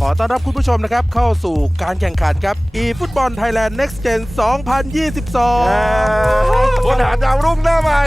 ขอต้อนรับคุณผู้ชมนะครับ เข้าสู่การแข่งขันครับ e ฟุตบอลไทยแลนด์ Next Gen 2022คนหาดาวรุ่งหน้าใหม่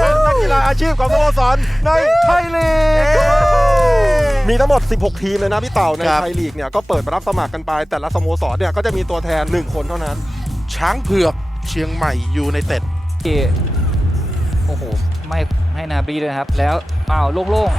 เป็นนักกีฬาอาชีพของสโมสรในไทยลีกมีทั้งหมด 16 ทีมเลยนะพี่เต่าในครับไทยลีกเนี่ยก็เปิดรับสมัครกันไป แต่ละสโมสรเนี่ยก็จะมีตัวแทน 1 คนเท่านั้น ช้างเผือกเชียงใหม่ยูไนเต็ดที่โอ้โห ไม่ให้นาบรีเลยนะครับ แล้วอ้าวโล่ง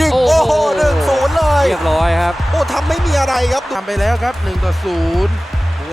ยิงโอ้โอ้โหโหหนึ่งศูนย์เลๆยเรียบร้อยครับ โอ้ทำไม่มีอะไรครับทำไปแล้วครับ1ต่อ0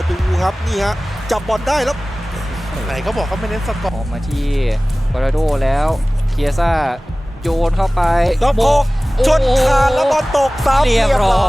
ดูดูครับนี่ฮะจับบอลได้แล้วไหนเขาบอกเขาไม่เน้นสกออร์อกมาที่บาราโดแล้วเคียซ่าโยนเข้าไปแล้วโพกโอ้ชนคานแล้วบอลตกซ้ำเรียบร้อ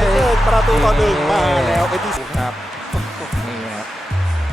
ยหนึ่งประตูต่อหนึ่งมาแล้วเอ็ดดี้ครับนี่ครับ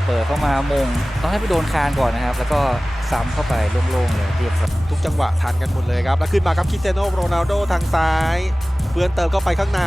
เปิดเข้ามามงต้องให้ไปโดนคานก่อนนะครับ แล้วก็ซ้ำเข้าไปโล่งๆเลยเรียบร้อยทุกจังหวะทันกันหมดเลยครับ แล้วขึ้นมาครับคริสเตียโนโรนัลโดทางซ้าย เพื่อนเติมเข้าไปข้างใน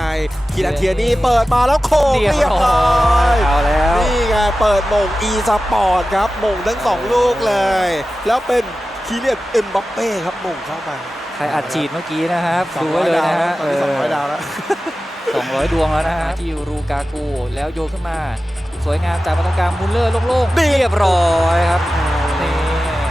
คีรันเทียนี่เปิดมาแล้วโค้งเรียบเรียบร้ร้ออยยเอาแล้วนี่ไงเปิดมงอีสปอร์ตครับมงทั้งสองลูกเลย แล้วเป็นคีเลียนเอ็มบัปเป้ครับมงเข้าไปใครอัดฉีดเมื่อกี้นะครับดูไว้เลยนะฮะตอนนี้สองร้อยดาวแล้วสองร้อยดวงแล้วนะฮะที่รูกากูแล้วโยนขึ้นมา สวยงามจากประตูกลางมุลเลอร์โล่งๆดีเรียบร้อยครับนี่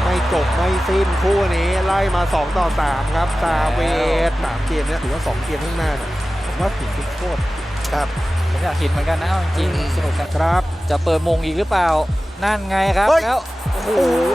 ไม่จบไม่สิ้นคู่นี้ไล่มา 2 ต่อ 3 ครับซาเวสสามเกมเนี่ยถือว่า 2 เกมข้างหน้าเนี่ยผมว่าถึงจุดโทษครับผมอยากเห็นเหมือนกันนะเอาจริงอืมๆสนุกกันครับ จะเปิดมงอีกหรือเปล่านั่นไงครับเฮ้ยแล้วโอ้โห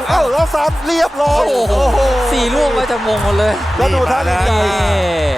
เอ้าแล้วซ้ำเรียบร้อยโอ้โหสี่ลูกก็จะมงหมดเลยแล้วดูท่าดีใจนี่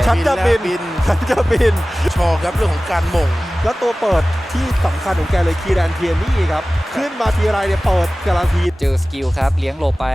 ฉันจะบินบินฉันจะบินชอครับเรื่องของการหม่งแล้วตัวเปิด ที่สำคัญของแกเลยคีแรนเทียนี่ครับ ขึ้นมาทีไรเนี่ยเปิดการันตีเจอสกิลครับเลี้ยงโลไป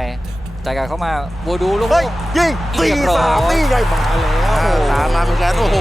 จ่ายการเข้ามาบัวดูลูก เฮ้ยยิงเรีสี่ยบร้อยสามนี่ไงมาแล้วอ่าตามมาเหมือนกันโอ้โห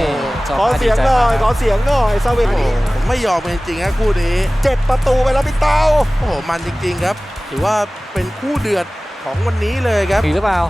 ชบขอเสียงหน่อยขอเสียงหน่อยซาเวโอ้นโหผมไม่ยอมจริงๆครับคู่นี้เจ็ดประตูไปแล้วพี่เต้าโอ้โหมันจริงๆครับ ถือว่าเป็นคู่เดือดของวันนี้เลยครับมีหรือเปล่า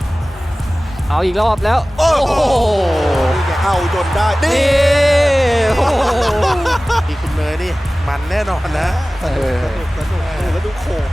เอาอีกรอบแล้ว โอ้โหโอ้โหนี่ไงเอาจนได้นี่นี่โอ้โหที่คุณ เนยนี่ มันแน่นอนนะเออสนุกสนุกสนุกแล้วดูโขก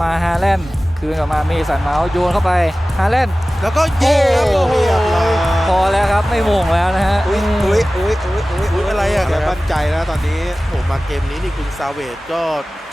มาฮาแลนด์คืนกลับมาเมสันเมาส์โยนเข้าไปฮาแลนด์แล้วก็ยิงครับโอ้โหเรียบร้อยพอแล้วครับไม่มงแล้วนะฮะอุ้ยอุ้ยอุ้ยอุ้ยอุ้ยอุ๊ยอะไรอะแกมั่นใจแล้วตอนนี้โอ้โหมาเกมนี้นี่คุณซาเวตก็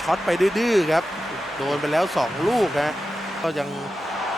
ช็อตไปดื้อๆครับโดนไปแล้ว 2 ลูกฮะก็ยัง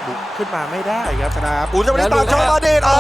บุกขึ้นมาไม่ได้ครับครับอุ้ยจะไม่ได้ตามช่องมาเดนเอ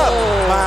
อมา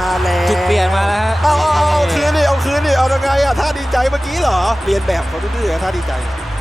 ดีใจเมื่อกี้เหรอ เรียนแบบเขาดื้อๆอะท่าดีใจ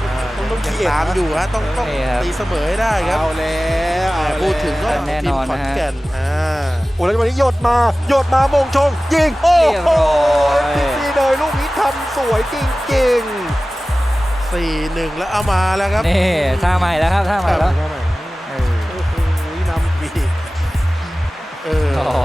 อ่าต้องต้องยังเขียนตามนะอยู่ฮะต้องต้องนี่ครับ ตีเสมอให้ได้ครับเอาแล้วเอาอ่าแล้วพูดถึงก็แน่ทีนมอนขอนนะฮะ แก่นอ่า โอ้แล้ววันนี้หยดมาหยดมามงชงยิง โอ้เรียบโหร้อยพีซีเลยลูกนี้ทำสวยจริง4-1แล้วเอามาแล้วครับนี่ท่าใหม่แล้วครับท่าๆใหม่แล้วครับเออโอ้โหนำมีเออ อ๋อ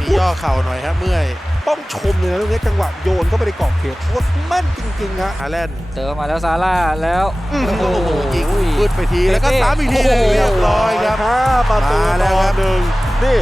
มีย่อเข่าหน่อยครับเมื่อย ต้องชมเลยนะลูกนี้จังหวะโยนเข้าไปในกรอบเขตว่าแม่นจริงๆฮะฮาแลนด์เติมมาแล้วซาร่าแล้วอืมโอ้โหยิงอุ้ยพืดไปทีแล้วก็เป๊ะสามอีกทีโอ้โหเรียบร้อยครับห้าประตูมาแล้วต่อครับหนึ่งนี่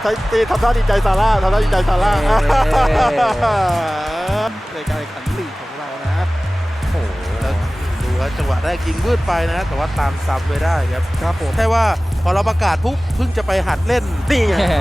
ใช้ตีทำท่าดีใจซาร่าทำท่าดีใจซาร่าเย้ในการแข่งขันลีกของเรานะโอ้โหแล้วดูครับจังหวะแรกยิงวืดไปนะแต่ว่าตามซ้ำไปได้ครับครับผมแค่ว่าพอเราประกาศปุ๊บเพิ่งจะไปหัดเล่นนี่ไงอ่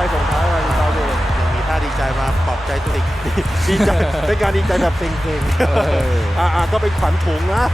าส่งท้ายไปส่งท้ายไปซาเวสยังมีท่าดีใจมาปลอบใจตัวเองดีใจเป็นการดีใจแบบเซ็งๆเอออ่าๆก็เป็นขวัญถุงนะ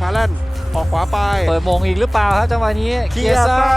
ฮาแลนด์ออกขวาไปเปิดมงอีกหรือเปล่าครับจังหวะนี้เคีเคียยซ่าซ่า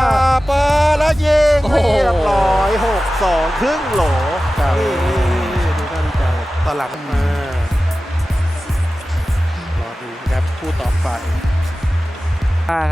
เปิดแล้วยิงโอ้โหเรียบร้อยหกสองครึ่งโหลครับนี่นี่นี่ดูท่าดีใจตอนหลังมารอดูครับคู่ต่อไป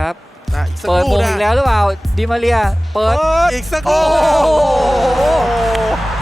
ครับ นะอีกสักเปิดคมรู่งนะอีกแล้วหรือเปล่าดิมาเรียเปิดอีกสักคโอ้รู่โห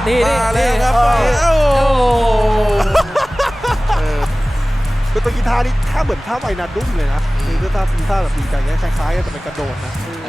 นี่นี่มาแล้นี่วครับไปเอ้าโอ้โหเออคือตัวกีตาร์นี่ท่าเหมือนท่าไวนาดุ้มเลยนะอืมคือท่าเป็นท่าแบบดีใจเงี้ยคล้ายๆกับจะเป็นกระโดดนะวิ่งเ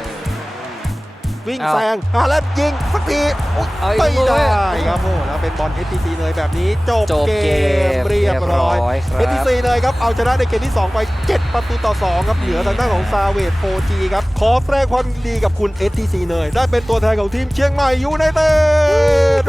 อาแซงฮาแลนด์ยิงสักทีอุ๊ยเอาอีกไม่ลูกได้เว้ยครับโอ้แล้วเป็นบอล STC เลยแบบนี้จบจบเกเกมมเรียบร้อยเรียบร้อยครับ STC เลยครับเอาชนะในเกมที่ 2 ไป 7 ประตูต่อ 2 ครับเหนือทางด้านของซาเวต 4G ครับ ขอแสดงความยินดีกับคุณ STC เลยได้เป็นตัวแทนของทีมเชียงใหม่ยูไนเต็ด